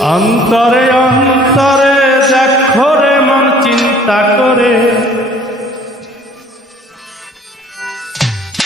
অন্তরে অন্তরে দেখো রে মন চিন্তা করে।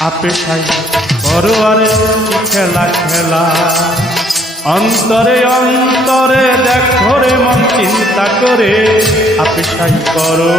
আপে আরে কি খেলা খেলা। অন্তরে অন্তরে দেখো রে মন চিন্তা করে। আপে খাই করো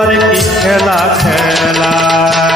আরে কি খেলা খেলা।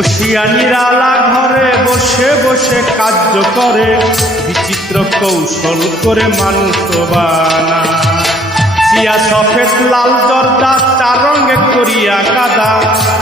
বসিয়া নিরালা ঘরে বসে বসে কার্য করে। বিচিত্র কৌশল করে মানুষ বানা। সিয়া সফেদ, লাল দরজা, চার রঙে করিয়া কাদা।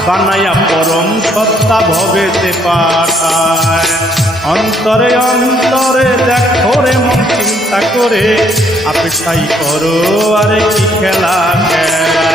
বানাইয়া পরম সত্তা ভবেতে পাঠায়। অন্তরে অন্তরে দেখো রে মন চিন্তা করে। আপে সাই করো, আরে কি খেলা খেলা।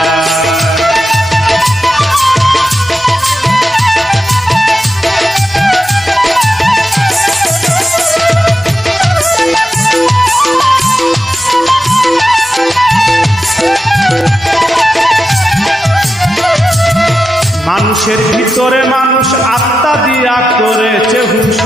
মানুষের ভিতরে মানুষ আত্মা দিয়া করেছে হুশ।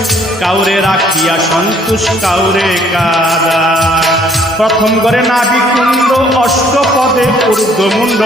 কাউরে রাখিয়া সন্তোষ, কাউরে কাদা প্রথম করে নাবি কুণ্ড, অষ্টপদে ঊর্ধ্বমুণ্ড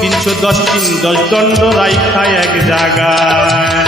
তিনশো দশ তিন দশ দণ্ড রাইখায় এক জায়গায়।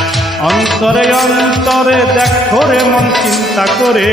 অন্তরে অন্তরে দেখো রে মন চিন্তা করে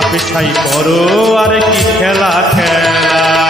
আপে ছাই করো আরে কি খেলা খেলা।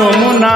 নমুনা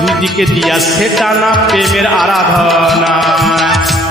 দুদিকে দিয়াছে টানা প্রেমের আরাধনা।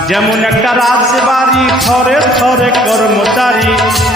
যেমন একটা রাজবাড়ি, থরে থরে কর্মচারী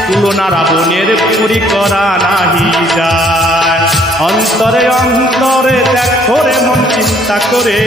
তুলনা রাবণের পুরি করা নাহি যায়। অন্তরে অন্তরে দেখো রে মন চিন্তা করে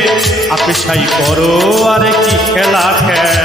আপে সাই করো আরে কি খেলা খেলা।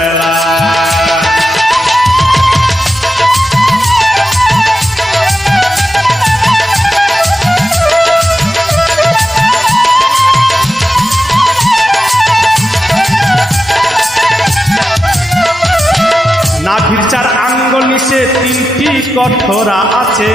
কঠোরা আছে,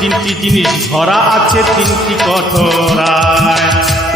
তিনটি জিনিস ধরা আছে, তিনটি কঠোরায়।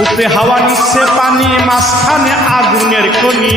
উপরে হাওয়া নিচ্ছে পানি, মাঝখানে আগুনের কনি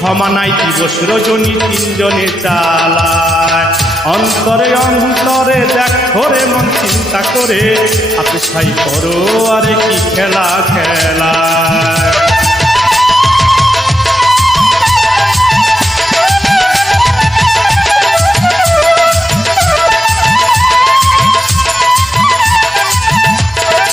ক্ষমা নাই দিবস রজনী, তিনজনে চালায়। অন্তরে অন্তরে দেখো রে মন চিন্তা করে আপনি সাই করো আরে কি খেলা খেলা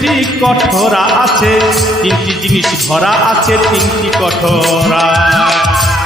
তিনটি কঠোরা আছে, তিনটি জিনিস ভরা আছে, তিনটি কঠোরা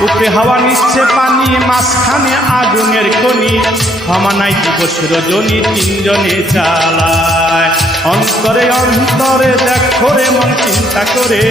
উপরে হাওয়া নিচ্ছে পানি, মাঝখানে আগুনের ক্ষমা নাই দিবস রজনী, তিনজনে চালায় অন্তরে অন্তরে দেখো রে, মন চিন্তা করে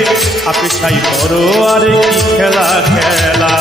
আপে সাই বড় আরে কি খেলা খেলা।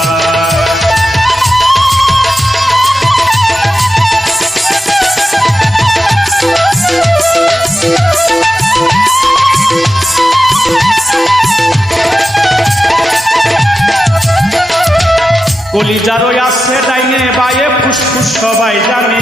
কলিজারও আছে ডাইনে বাইয়ে ফুসফুস সবাই জানে।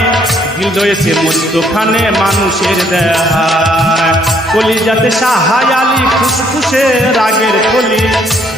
দিল রয়েছে মধ্যখানে মানুষের দেহায় কলিজাতে সাহাই আলী ফুসফুসে রাগের কলি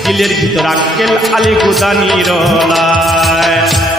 দিলের ভিতর আক্কেল আলী গুদানির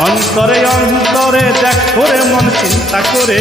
অন্তরে অন্তরে দেখো রে মন চিন্তা করে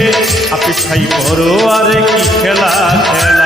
আপনি সাই করো আরে কি খেলা খেলা।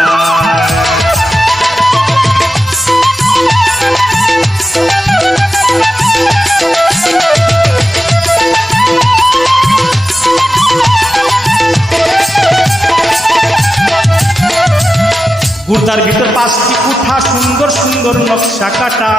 পাঁচটি উঠা সুন্দর সুন্দর নকশা কাটা,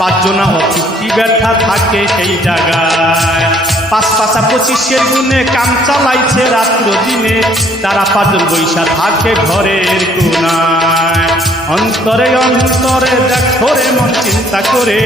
পাঁচজনা অতিথি ব্যথা থাকে সেই জায়গায়। পাঁচ পাঁচা পঁচিশের গুণে কাম চালাইছে রাত্র দিনে, তারা পাঁচজন বৈশা থাকে ঘরের কোনায়। অন্তরে অন্তরে দেখো রে মন চিন্তা করে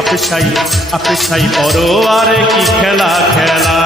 আপেশাই আপেশাই বড় আরে কি খেলা খেলা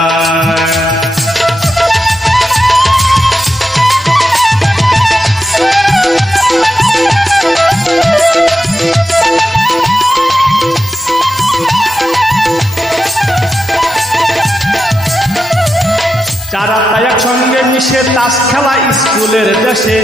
তাস খেলা স্কুলের দেশে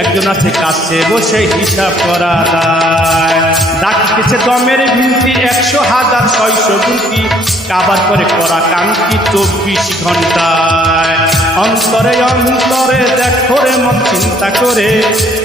একজন আছে কাছে বসে হিসাব করা দায় ডাকিতেছে, দমের ভিন্তি একশো হাজার ছয়শো গুটি কাবার করে করা কান্তি চব্বিশ ঘন্টায়। অন্তরে অন্তরে দেখো রে মন চিন্তা করে,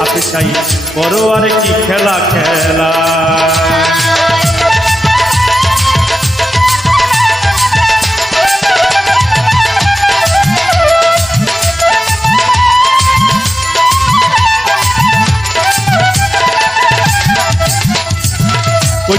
আপনি চাই বড় আর কি খেলা খেলা।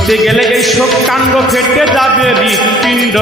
কইতে গেলে এই সব কাণ্ড ফেটে যাবে হৃৎপিণ্ড।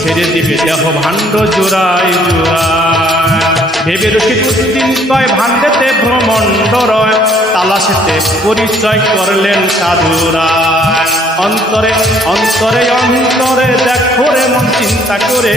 ছেড়ে দিবে দেহ ভাণ্ড, জোড়ায় জোড়ায়। ভেবে রসিদ উদ্দিন কয়, ভাণ্ডেতে ভ্রমণ্ড রয় তালাশেতে পরিচয় করলেন সাধুরায় অন্তরে অন্তরে অন্তরে দেখো রে মন চিন্তা করে।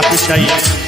আপিসাই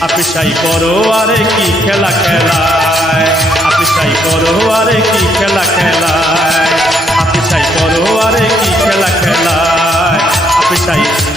আপিসাই করো, আরে কি খেলা খেলায়। আপিসাই করো, আরে কি খেলা খেলায়। আপিসাই করো, আরে কি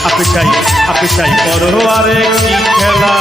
আপেশাই আপিসাই বড় আরে কি খেলা?